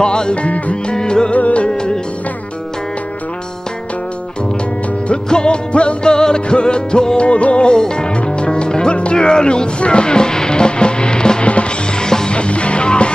al vivir. Comprender que todo tiene un fin.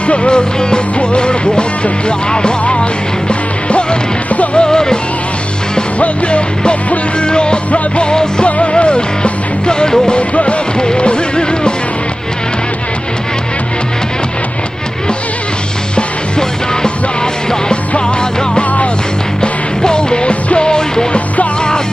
Que recuerdos se clavan ser. El viento frío trae voces que no dejo ir. Campanas por los que hoy no están.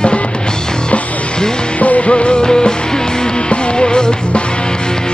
Mundo del espíritu es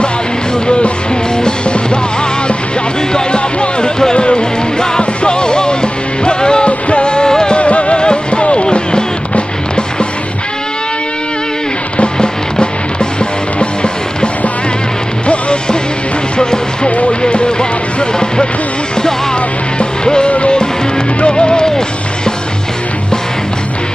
salir de vida la muerte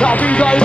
La vida y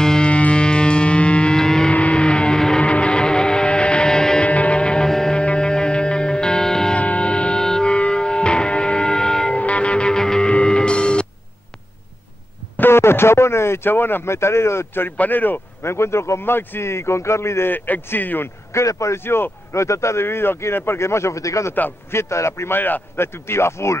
chabonas, metaleros, choripaneros, me encuentro con Maxi y con Carly de Exidium. ¿Qué les pareció lo de tratar de vivir aquí en el Parque de Mayo festejando esta fiesta de la primavera destructiva full?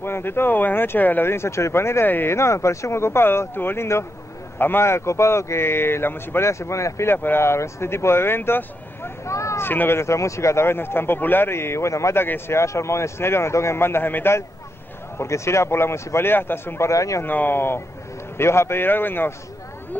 Bueno, ante todo, buenas noches a la audiencia choripanera y no, me pareció muy copado, estuvo lindo. Además, copado que la municipalidad se pone las pilas para organizar este tipo de eventos, siendo que nuestra música tal vez no es tan popular y bueno, mata que se haya armado un escenario donde toquen bandas de metal, porque si era por la municipalidad hasta hace un par de años no ibas a pedir algo y nos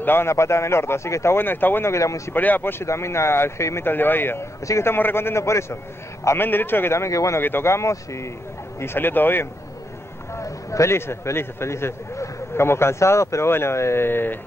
daban una patada en el orto, así que está bueno, está bueno que la municipalidad apoye también al heavy metal de Bahía, así que estamos recontentos por eso. Amén del hecho de que también que bueno que tocamos y, y salió todo bien. Felices, felices, felices. Estamos cansados, pero bueno, eh,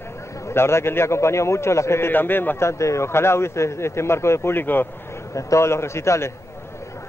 la verdad que el día acompañó mucho, la Sí. gente también bastante. Ojalá hubiese este marco de público en todos los recitales.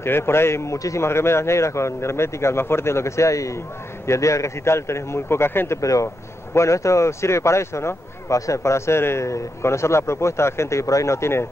Que ves por ahí muchísimas remeras negras con hermética, el más fuerte, lo que sea, y, y el día del recital tenés muy poca gente, pero bueno, esto sirve para eso, ¿no? Para hacer, para hacer eh, conocer la propuesta a gente que por ahí no tiene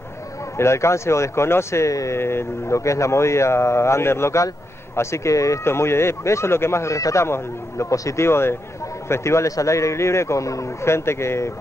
el alcance o desconoce eh, lo que es la movida under local. Así que esto es muy... eh, Eso es lo que más rescatamos, lo positivo de festivales al aire libre con gente que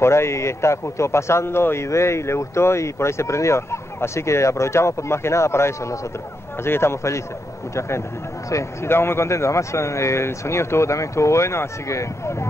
por ahí está justo pasando y ve y le gustó y por ahí se prendió. Así que aprovechamos más que nada para eso nosotros. Así que estamos felices, mucha gente. Sí, sí, estamos muy contentos. Además el sonido estuvo también estuvo bueno, así que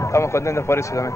estamos contentos por eso también.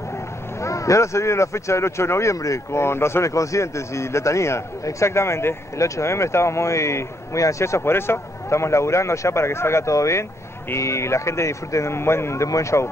Y ahora se viene la fecha del 8 de noviembre con razones conscientes y letanía. Exactamente, el 8 de noviembre estamos muy, muy ansiosos por eso, estamos laburando ya para que salga todo bien y la gente disfrute de un buen, de un buen show.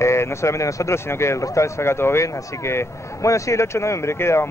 Eh, no solamente nosotros, sino que el restaurante salga todo bien, así que, bueno, sí, el 8 de noviembre queda,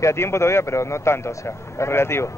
queda tiempo todavía, pero no tanto, o sea, es relativo.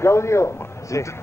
Claudio,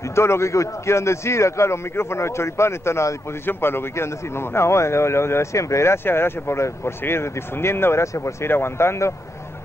y, todo lo que quieran decir, acá los micrófonos de Choripán están a disposición para lo que quieran decir nomás. No, bueno, lo, de siempre, gracias, gracias por, por, seguir difundiendo, gracias por seguir aguantando.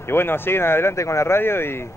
Y bueno, siguen adelante con la radio y,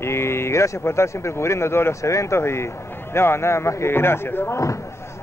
y gracias por estar siempre cubriendo todos los eventos y no, nada más que gracias.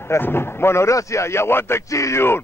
Gracias. Bueno, gracias y aguanta Exidium.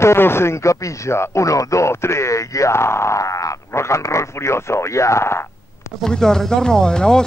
Todos en capilla. Uno, dos, tres, ya. Rock and roll furioso, ya. Un poquito de retorno de la voz.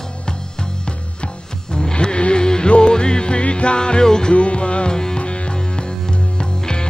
glorificare Jehová,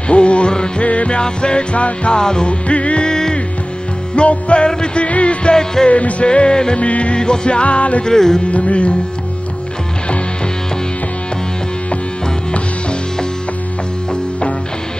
porque me has exaltado y no permitiste que mis enemigos se alegren de mí.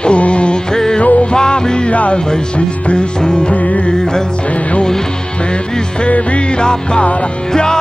Oh Jehová, mi alma hiciste subir del Señor, me diste vida la sepultura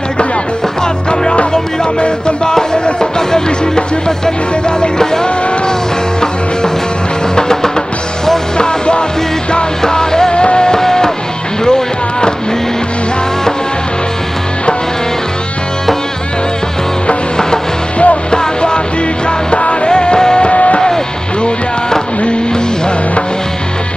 alegría. Has cambiado mi lamento el baile, desataste mi silencio y me ceniste de alegría. Has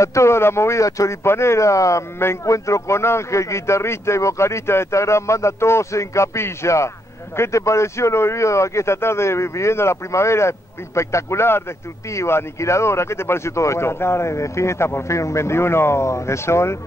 Para toda la movida choripanera, me encuentro con Ángel, guitarrista y vocalista de esta gran banda, todos en capilla. ¿Qué te pareció lo vivido aquí esta tarde, viviendo la primavera espectacular, destructiva, aniquiladora? ¿Qué te pareció todo Buenas esto? tardes de fiesta, por fin un 21 de sol.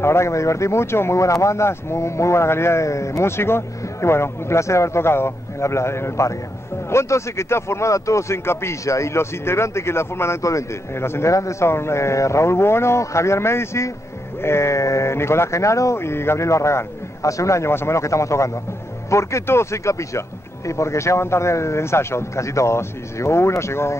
La verdad que me divertí mucho, muy buenas bandas, muy, muy buena calidad de músicos y bueno, un placer haber tocado en, la, pla- en el parque. ¿Cuánto hace que está formada todos en capilla y los integrantes que la forman actualmente? Eh, los integrantes son eh, Raúl Buono, Javier Medici, eh, Nicolás Genaro y Gabriel Barragán. Hace un año más o menos que estamos tocando. ¿Por qué todos en capilla? Y porque llegaban tarde al ensayo, casi todos. Y llegó uno, llegó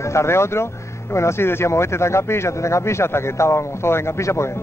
tarde otro. Y bueno, así decíamos, este está en capilla, este está en capilla, hasta que estábamos todos en capilla porque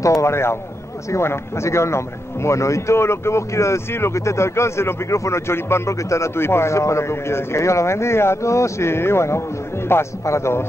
todos bardeaban. Así que bueno, así quedó el nombre. Bueno, y todo lo que vos quieras decir, lo que esté a tu alcance, los micrófonos Choripán Rock están a tu disposición Bueno, para lo que vos eh, quieras que decir. Dios los bendiga a todos y bueno, paz para todos.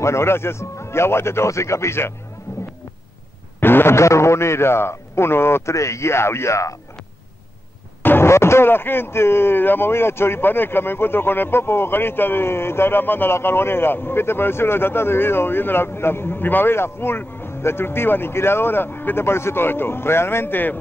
Bueno, gracias. Y aguante todos en capilla. La Carbonera. Uno, dos, tres, ya, ya. Para toda la gente la movida choripanesca, me encuentro con el Popo, vocalista de esta gran banda La Carbonera. ¿Qué te pareció lo de tratar de video, viendo la, la primavera full, destructiva, aniquiladora? ¿Qué te pareció todo esto? realmente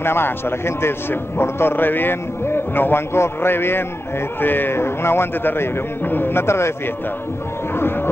una masa, la gente se portó re bien, nos bancó re bien, este, un aguante terrible, un- una tarde de fiesta.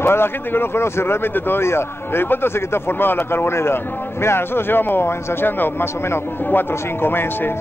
Para la gente que no conoce realmente todavía, eh, ¿cuánto hace que está formada La Carbonera? Mirá, nosotros llevamos ensayando más o menos 4 o 5 meses.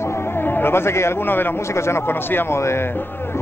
Lo que pasa es que algunos de los músicos ya nos conocíamos de,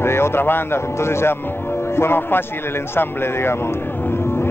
de otras bandas, entonces ya fue más fácil el ensamble, digamos.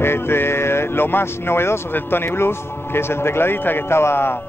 Este, lo más novedoso es el Tony Blues, que es el tecladista que estaba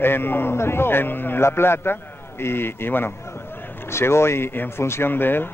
en, en La Plata y, y bueno, llegó y, y en función de él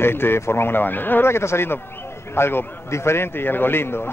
este, formamos la banda. La verdad que está saliendo algo diferente y algo lindo,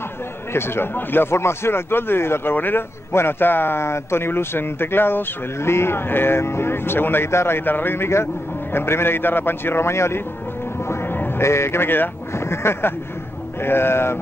qué sé yo. ¿Y la formación actual de La Carbonera? Bueno, está Tony Blues en teclados, el Lee en segunda guitarra, guitarra rítmica, en primera guitarra Panchi Romagnoli. Eh, ¿Qué me queda? Eh,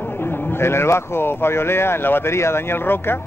en el bajo Fabio Lea, en la batería Daniel Roca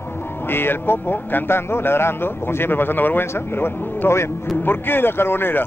y el Popo cantando, ladrando, como siempre pasando vergüenza, pero bueno, todo bien. ¿Por qué La Carbonera?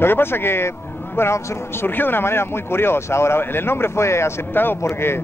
Lo que pasa que, bueno, sur- surgió de una manera muy curiosa. Ahora, el nombre fue aceptado porque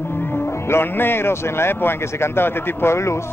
los negros en la época en que se cantaba este tipo de blues,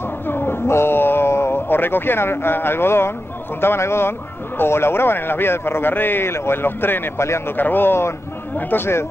o, o recogían al- a- algodón, juntaban algodón, o laburaban en las vías de ferrocarril, o en los trenes paleando carbón. Entonces,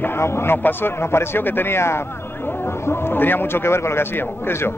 no- nos, pasó, nos pareció que tenía, tenía mucho que ver con lo que hacíamos, qué sé yo.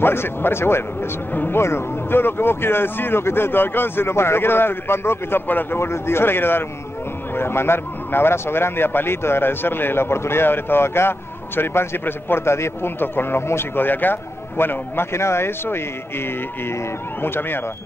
Parece, parece bueno, qué sé yo. Bueno, todo lo que vos quieras decir, lo que esté a tu alcance, los Bueno, le quiero dar- Choripán Rock están para que vos digas. Yo le quiero dar un, un- mandar un abrazo grande a Palito, de agradecerle la oportunidad de haber estado acá. Choripán siempre se porta 10 puntos con los músicos de acá. Bueno, más que nada eso y, y- y mucha mierda.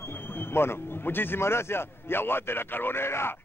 Bueno, muchísimas gracias y aguante la carbonera.